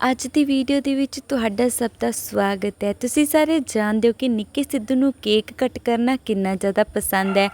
ਅੱਜ ਦੀ ਵੀਡੀਓ ਦੇ ਵਿੱਚ ਤੁਹਾਡਾ ਸਭ ਦਾ ਸਵਾਗਤ ਹੈ। ਤੁਸੀਂ ਸਾਰੇ ਜਾਣਦੇ ਹੋ ਕਿ ਨਿੱਕੇ ਸਿੱਧੂ ਨੂੰ ਕੇਕ ਕੱਟ ਕਰਨਾ ਕਿੰਨਾ ਜ਼ਿਆਦਾ ਪਸੰਦ ਹੈ।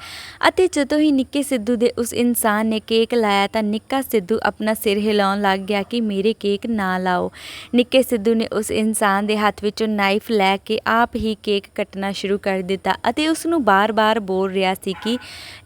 ਅਤੇ ਜਦੋਂ ਹੀ ਨਿੱਕੇ ਸਿੱਧੂ ਦੇ ਉਸ ਇਨਸਾਨ ਨੇ ਕੇਕ ਲਾਇਆ ਤਾਂ ਨਿੱਕਾ ਸਿੱਧੂ ਆਪਣਾ ਸਿਰ ਹਿਲਾਉਣ ਲੱਗ ਗਿਆ ਕਿ ਮੇਰੇ ਕੇਕ ਨਾ ਲਾਓ। ਨਿੱਕੇ ਸਿੱਧੂ ਨੇ ਉਸ ਇਨਸਾਨ ਦੇ ਹੱਥ ਵਿੱਚੋਂ ਨਾਈਫ ਲੈ ਕੇ ਆਪ ਹੀ ਕੇਕ ਕੱਟਣਾ ਸ਼ੁਰੂ ਕਰ ਦਿੱਤਾ ਅਤੇ ਉਸ ਨੂੰ ਬਾਰ-ਬਾਰ ਬੋਲ ਰਿਹਾ ਸੀ ਕਿ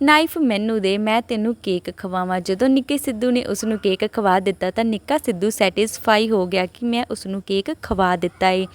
ਨਾਈਫ ਮੈਨੂੰ ਦੇ, ਮੈਂ ਤੈਨੂੰ ਕੇਕ ਖਵਾਵਾਂ। ਜਦੋਂ ਨਿੱਕੇ ਸਿੱਧੂ ਨੇ ਉਸ ਨੂੰ ਕੇਕ ਖਵਾ ਦਿੱਤਾ ਤਾਂ ਨਿੱਕਾ ਸਿੱਧੂ ਸੈਟੀਸਫਾਈ ਹੋ ਗਿਆ ਕਿ ਮੈਂ ਉਸ ਨੂੰ ਕੇਕ ਖਵਾ ਦਿੱਤਾ ਏ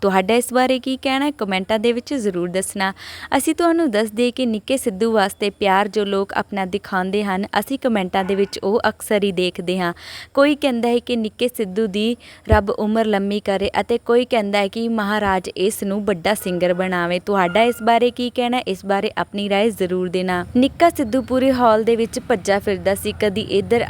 ਤੁਹਾਡਾ ਇਸ ਬਾਰੇ ਕੀ ਕਹਿਣਾ ਹੈ ਕਮੈਂਟਾਂ ਦੇ ਵਿੱਚ ਜ਼ਰੂਰ ਦੱਸਣਾ ਅਸੀਂ ਤੁਹਾਨੂੰ ਦੱਸ ਦਈਏ ਕਿ ਨਿੱਕੇ ਸਿੱਧੂ ਵਾਸਤੇ ਪਿਆਰ ਜੋ ਲੋਕ ਆਪਣਾ ਦਿਖਾਉਂਦੇ ਹਨ ਅਸੀਂ ਕਮੈਂਟਾਂ ਦੇ ਵਿੱਚ ਉਹ ਅਕਸਰ ਹੀ ਦੇਖਦੇ ਹਾਂ ਕੋਈ ਕਹਿੰਦਾ ਹੈ ਕਿ ਨਿੱਕੇ ਸਿੱਧੂ ਦੀ ਰੱਬ ਉਮਰ ਲੰਮੀ ਕਰੇ ਅਤੇ ਕੋਈ ਕਹਿੰਦਾ ਹੈ ਕਿ ਮਹਾਰਾਜ ਇਸ ਨੂੰ ਵੱਡਾ ਸਿੰਗਰ ਬਣਾਵੇ ਤੁਹਾਡਾ ਇਸ ਬਾਰੇ ਕੀ ਕਹਿਣਾ ਹੈ? ਇਸ ਬਾਰੇ ਆਪਣੀ رائے ਜ਼ਰੂਰ ਦੇਣਾ ਨਿੱਕਾ ਸਿੱਧੂ ਪੂਰੇ ਹਾਲ ਦੇ ਵਿੱਚ ਭੱਜਾ ਫਿਰਦਾ ਸੀ ਕਦੀ ਇੱਧਰ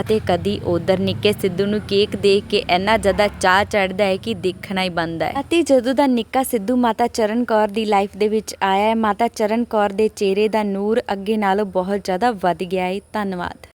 ਅਤੇ ਕਦੀ ਉੱਧਰ ਨਿੱਕੇ ਸਿੱਧੂ ਨੂੰ ਕੇਕ ਦੇਖ ਕੇ ਇੰਨਾ ਜ਼ਿਆਦਾ ਚਾਹ ਚੜਦਾ ਹੈ ਕਿ ਦੇਖਣਾ ਹੀ ਬਣਦਾ ਹੈ। ਅਤੇ ਜਦੋਂ ਦਾ ਨਿੱਕਾ ਸਿੱਧੂ ਮਾਤਾ ਚਰਨ ਕੌਰ ਦੀ ਲਾਈਫ ਦੇ ਵਿੱਚ ਆਇਆ ਹੈ, ਮਾਤਾ ਚਰਨ ਕੌਰ ਦੇ ਚਿਹਰੇ ਦਾ ਨੂਰ ਅੱਗੇ ਨਾਲੋਂ ਬਹੁਤ ਜ਼ਿਆਦਾ ਵੱਧ ਗਿਆ ਹੈ। ਧੰਨਵਾਦ।